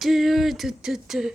뚜뚜뚜뚜.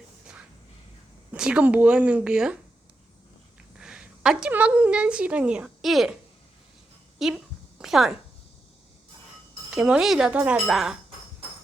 지금 뭐 하는 거야? 아침 먹는 시간이야. 1. 2편. 개머리 나타났다.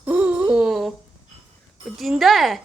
오. 멋진데?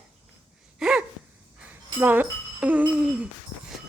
막, 음.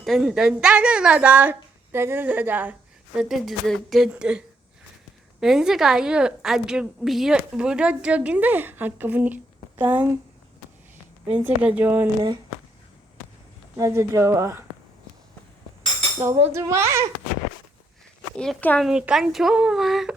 딴딴따르라다. 따르라다. 따르르르르르. 렌즈가 아주, 아주 미려, 무력적인데, 아까 보니까 렌즈가 좋네. 나도 좋아. 너무 좋아. 이렇게 하니까 좋아.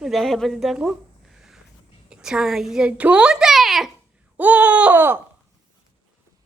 내가 해본다고? 자, 이제 좋은데! 오!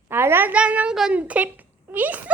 날아다는 건 재밌어!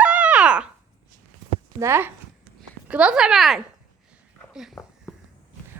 네? 그렇다면!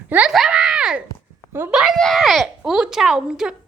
그렇다면! 어, 빨리! 오, 차 엄청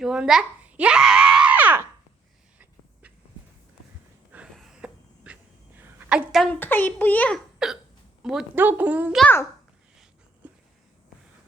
좋은데? 야! 아, 일단 카이브야. 모두 공격.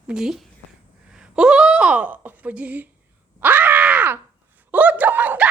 뭐지? 오! 뭐지? 아! 오, 도망가!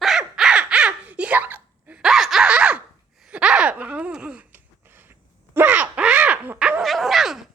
아, 아, 아! 이거! 아, 아! 아! 음. 아! 아! 앙앙앙!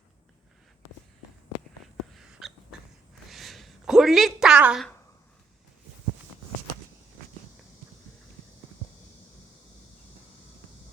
골리타.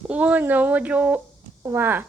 오, 너무 좋아.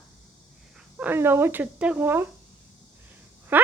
아, 너무 좋다고. 아!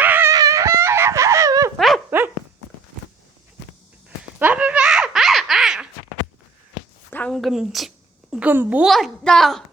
방금 지금 뭐했다?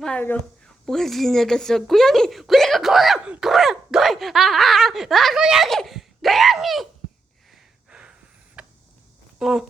바로 뭐가 지나갔어? 고양이, 고양이, 고양, 고양, 고양, 아, 아, 아, 아, 고양이, 고양이. 어,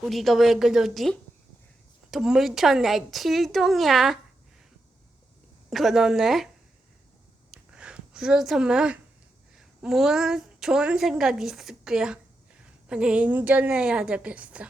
우리가 왜 그러지? 동물천에 칠동이야. 그러네. 그렇다면 뭐 좋은 생각이 있을 거야. 근데 인전해야 되겠어.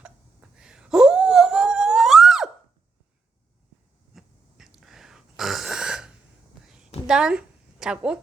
일단 자고.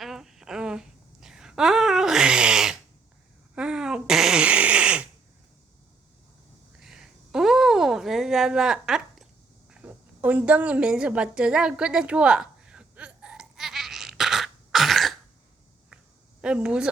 응, 응. 아, 아, 오, 내가 아, 엉덩이 면서 봤잖아. 그래 좋아. 무서.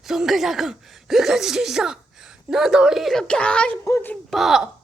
손가락은 끝까지 수 있어. 나도 이렇게 하고 싶어.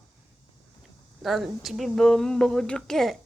난 집에 뭐 먹어줄게.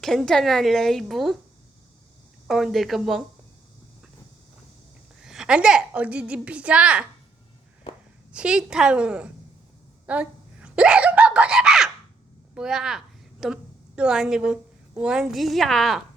괜찮아 레이브? 어 내가 뭐? 안 돼 어디지 피자? 싫다고. 넌 그래도 먹고 싶어. 뭐야? 너, 너 아니고 짓이야?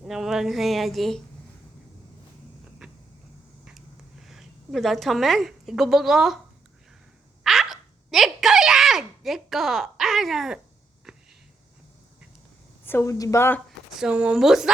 너만 해야지. 그렇다면 이거 먹어. 아, 내 거야, 내 거. 아, 나 싸우지 마. 싸우면 못 사.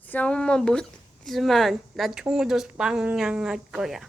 싸우면 못 쓰면 나 총으로 방향할 거야.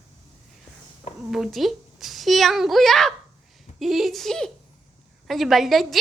뭐지? 거야? 이지? 하지 말랬지?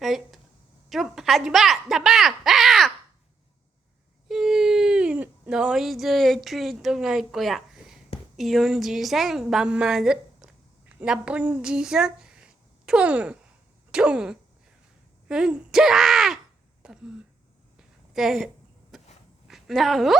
아, 좀 하지 마, 나봐. 아! 음, 너희들의 출동할 거야. 이런 짓은 만만한 나쁜 짓은 총, 총, 음, 자라. 네, 나, 오,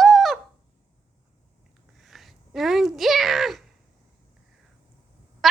음, 야, 아,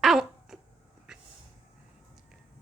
아우,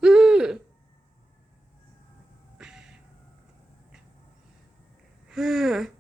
으. 음.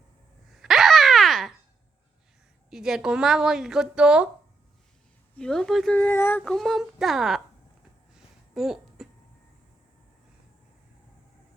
아! 이제 고마워 이것도 여보들아 고맙다. 오.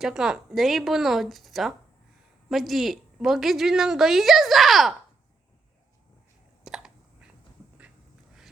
잠깐 내 이브는 어딨어? 뭐지 먹여주는 거 잊었어.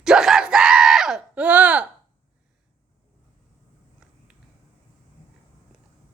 저갔어. 어.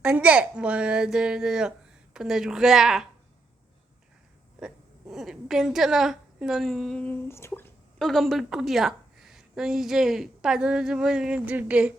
안 돼 뭐들 보내줄 거야. 괜찮아. 넌 소감 물고기야. 넌 이제 바다를 보여줄게.